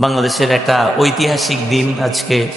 বাংলাদেশের একটা ঐতিহাসিক দিন আজকে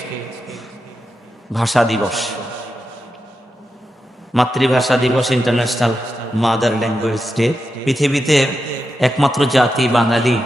ভাষা দিবস। মাতৃভাষা দিবস ইন্টারন্যাশনাল মাদার ল্যাঙ্গুয়েজ ডে পৃথিবীতে একমাত্র জাতি বাঙালি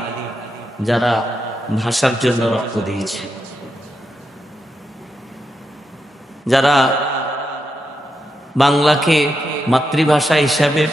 যারা ভাষার জন্য রক্ত দিয়েছে। যারা বাংলাকে মাতৃভাষা হিসাবে,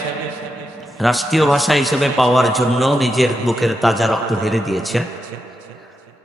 রাষ্ট্রীয় ভাষা হিসেবে পাওয়ার জন্য নিজের বুকের তাজা রক্ত ঢেলে দিয়েছেন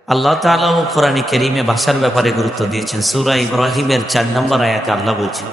আল্লাহ তাআলা ও কোরআনী কেরিমে ভাষার ব্যাপারে গুরুত্ব দিয়েছেন সূরা ইব্রাহিমের চার নম্বর আয়াতে আল্লাহ বলছেন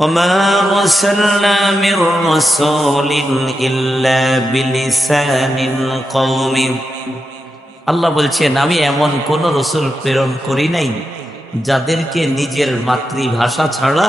وما أرسلنا من رسول إلا بلسان قومه আল্লাহ বলছেন আমি এমন কোন রসুল প্রেরণ করি নাই যাদেরকে নিজের মাতৃভাষা ছাড়া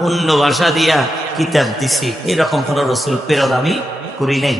অন্য ভাষা দিয়া কিতাব দিছি এরকম কোন রসুল প্রেরণ আমি করি নাই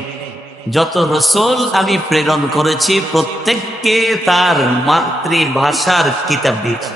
যত রসুল আমি প্রেরণ করেছি, প্রত্যেককে তার মাতৃভাষার কিতাব দিয়েছি।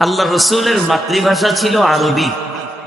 আল্লাহ রসুলের মাতৃভাষা ছিল আরবি।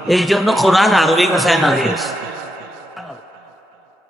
এই জন্য কোরআন আরবি ভাষায় নাজিল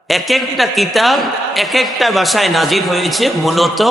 এক একটা কিতাব এক একটা ভাষায় নাজিল হয়েছে মূলত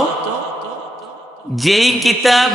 যেই কিতাব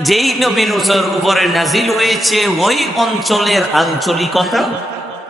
যেই নবীন উপরে নাজিল হয়েছে ওই অঞ্চলের আঞ্চলিকতা।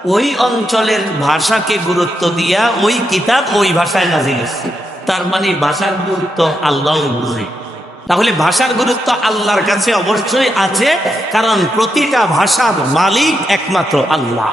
ওই অঞ্চলের ভাষাকে গুরুত্ব দিয়া ওই কিতাব ওই ভাষায় নাজিল তার মানে ভাষার গুরুত্ব আল্লাহ বুঝে তাহলে ভাষার গুরুত্ব আল্লাহর কাছে অবশ্যই আছে, কারণ প্রতিটা ভাষার মালিক একমাত্র আল্লাহ।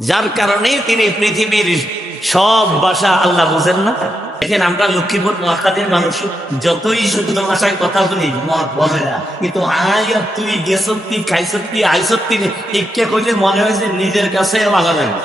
যার কারণে তিনি পৃথিবীর সব ভাষা আল্লাহ বুঝেন না। দেখেন আমরা লক্ষ্মীপুর নোয়াখালীর মানুষ, যতই শুদ্ধ ভাষায় কথা বলি, মত বলে না। কিন্তু আয় তুই গেছত্তি খাইছত্তি আইসত্তি ইচ্ছে কইলে মনে হয় যে নিজের কাছে ভালো লাগে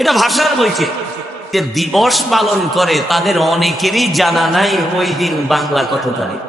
এটা ভাষার বৈচিত্র্য। যে দিবস পালন করে, তাদের অনেকেরই জানা নাই ওই দিন বাংলা কত তারিখ।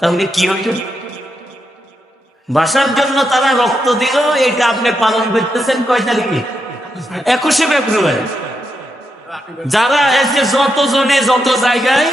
তাহলে কি হইল? ভাষার জন্য তারা রক্ত দিল, এটা আপনি পালন করতেছেন কয় তারিখে? একুশে ফেব্রুয়ারি। যারা এসে যত জনে যত জায়গায়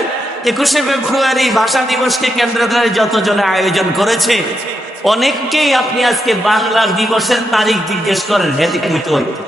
একুশে ফেব্রুয়ারি ভাষা দিবসকে কেন্দ্র করে যত জনে আয়োজন করেছে, অনেককেই আপনি আজকে বাংলার দিবসের তারিখ জিজ্ঞেস করেন হেদিক হইতে হইতে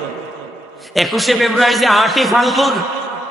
একুশে ফেব্রুয়ারি যে আটই ফাল্গুন,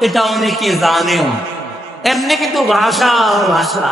এটা অনেকে জানেও। এমনি কিন্তু ভাষা ভাষা।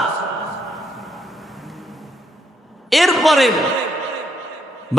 এরপরে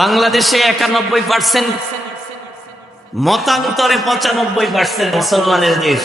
বাংলাদেশে একানব্বই পার্সেন্ট মতান্তরে পঁচানব্বই পার্সেন্ট মুসলমানের দেশ।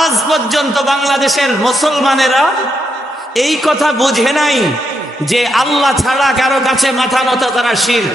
আজ পর্যন্ত বাংলাদেশের মুসলমানেরা এই কথা বুঝে নাই যে আল্লাহ ছাড়া কারও কাছে মাথা নত করা শির।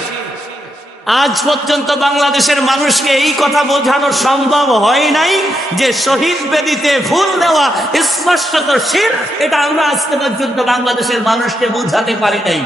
আজ পর্যন্ত বাংলাদেশের মানুষকে এই কথা বোঝানো সম্ভব হয় নাই যে শহীদ বেদিতে ফুল দেওয়া স্পষ্টত শির, এটা আমরা আজকে পর্যন্ত বাংলাদেশের মানুষকে বোঝাতে পারি নাই।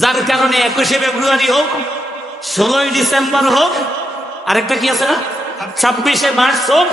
যার কারণে একুশে ফেব্রুয়ারি হোক, ষোলোই ডিসেম্বর হোক আরেকটা কি আছে না? ছাব্বিশে মার্চ হোক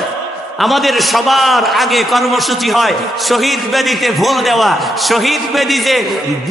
আমাদের সবার আগে কর্মসূচি হয় শহীদ বেদিতে ভোল দেওয়া। শহীদ বেদি যে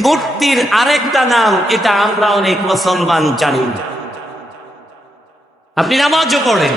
মূর্তির আরেকটা নাম, এটা আমরা অনেক মুসলমান জানি। আপনি নামাজও পড়েন,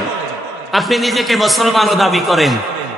আপনি নিজেকে মুসলমানও দাবি করেন,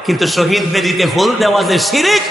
কিন্তু শহীদ বেদিতে ভোল দেওয়া যে শিরিক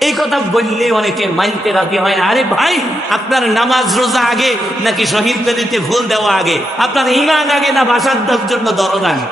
এই কথা বললে অনেকে মানতে রাজি হয় না। আরে ভাই, আপনার নামাজ রোজা আগে নাকি শহীদ বেদিতে ফুল দেওয়া আগে? আপনার ইমান আগে না ভাষার জন্য দরদ আগে?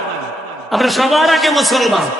আমরা সবার আগে মুসলমান।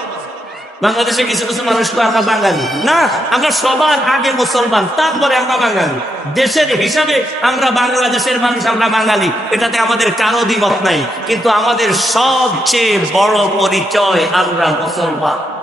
বাংলাদেশে কিছু কিছু মানুষ তো আমরা বাঙালি। না, আমরা সবার আগে মুসলমান, তারপরে আমরা বাঙালি। দেশের হিসাবে আমরা বাংলাদেশের মানুষ, আমরা বাঙালি। এটাতে আমাদের কারও দ্বিমত নাই। কিন্তু আমাদের সবচেয়ে বড় পরিচয় আমরা মুসলমান।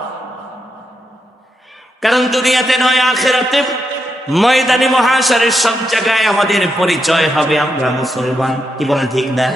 কারণ দুনিয়াতে নয়, আখেরাতে ময়দানি মহাশরের সব জায়গায় আমাদের পরিচয় হবে, আমরা মুসলমান। কি বলেন ঠিক না?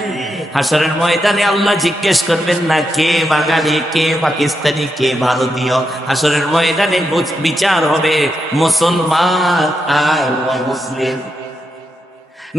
হাসরের ময়দানে আল্লাহ জিজ্ঞেস করবেন না, কে বাঙালি, কে পাকিস্তানি, কে ভারতীয়? হাসরের ময়দানে বিচার হবে, মুসলমান আর মুসলিম।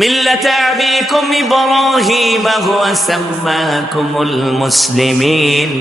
মিল্লাত আবিকুম ইব্রাহিম, হুয়া সাম্মাকুমুল মুসলিমিন।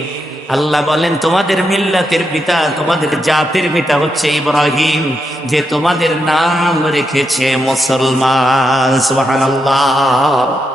আল্লাহ বলেন, তোমাদের মিল্লাতের পিতা, তোমাদের জাতির পিতা হচ্ছে ইব্রাহিম, যে তোমাদের নাম রেখেছে মুসলমান। সুবহানাল্লাহ।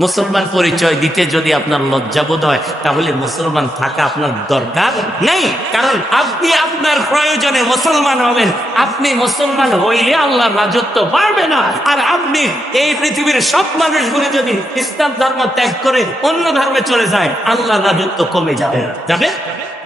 মুসলমান পরিচয় দিতে যদি আপনার লজ্জাবোধ হয়, তাহলে মুসলমান থাকা আপনার দরকার নেই। কারণ আপনি আপনার প্রয়োজনে মুসলমান হবেন। আপনি মুসলমান হইলে আল্লাহর রাজত্ব পারবে না। আর আপনি এই পৃথিবীর সব মানুষগুলি যদি ইসলাম ধর্ম ত্যাগ করে অন্য ধর্মে চলে যায়, আল্লাহর রাজত্ব কমে যাবে। যাবে?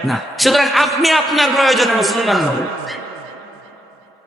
না। সুতরাং আপনি আপনার প্রয়োজনে মুসলমান হবেন।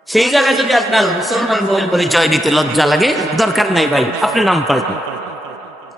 সেই জায়গায় যদি আপনার মুসলমান বলে পরিচয় দিতে লজ্জা লাগে, দরকার নাই ভাই। আপনি নাম পাল্টান।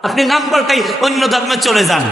আপনি নাম পাল্টাই অন্য ধর্মে চলে যান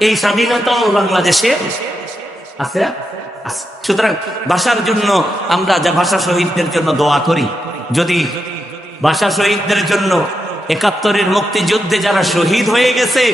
এই স্বাধীনতাও বাংলাদেশে আছে আছে। সুতরাং ভাষার জন্য আমরা যা ভাষা শহীদদের জন্য দোয়া করি যদি ভাষা শহীদদের জন্য একাত্তরের মুক্তিযুদ্ধে যারা শহীদ হয়ে গেছে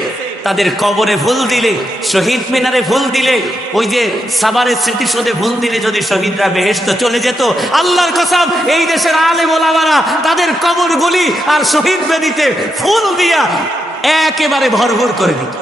তাদের কবরে ফুল দিলে, শহীদ মিনারে ফুল দিলে, ওই যে সাবারের স্মৃতিসৌধে ফুল দিলে যদি শহীদরা বেহেস্ত চলে যেত, আল্লাহর কসম, এই দেশের আলেম ওলামারা তাদের কবরগুলি আর শহীদ বেদিতে ফুল দিয়া একেবারে ভরভর করে দিত।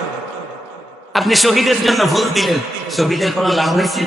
আপনি শহীদের জন্য ভুল দিলেন, শহীদের কোনো লাভ হয়েছে?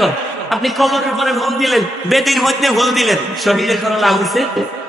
কর। আপনি কবরের উপরে ভুল দিলেন, বেদির মধ্যে ভুল দিলেন, শহীদের কোনো লাভ হয়েছে?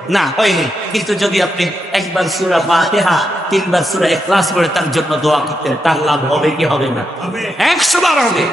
না, হয়নি। কিন্তু যদি আপনি একবার সুরা ফাতিহা, তিনবার সুরা ইখলাস করে তার জন্য দোয়া করতেন তার লাভ হবে কি হবে না? একশো বার হবে।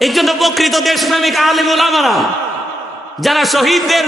এই জন্য প্রকৃত দেশপ্রেমিক, আলেম ওলামারা যারা শহীদদের,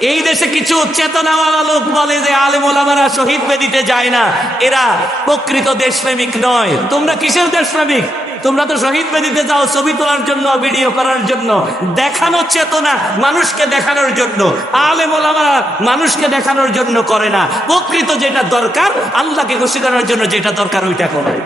এই দেশে কিছু চেতনাওয়ালা লোক বলে যে আলেম ওলামারা শহীদ বেদিতে যায় না, এরা প্রকৃত দেশপ্রেমিক নয়। তোমরা কিসের দেশপ্রেমিক? তোমরা তো শহীদ বেদিতে যাও, ছবি তোলার জন্য, ভিডিও করার জন্য। দেখানোর চেতনা মানুষকে দেখানোর জন্য। আলেম ওলামারা মানুষকে দেখানোর জন্য করে না। প্রকৃত যেটা দরকার, আল্লাহকে খুশি করার জন্য যেটা দরকার, ওইটা করে।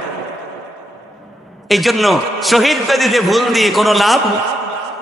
এই জন্য শহীদ বেদিতে ভুল দিয়ে কোনো লাভ?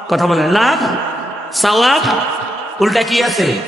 কথা বলেন, লাভ? সওয়াব? উল্টা কি আছে?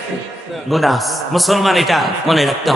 গুনাহ মুসলমান এটা মনে রাখতে হবে।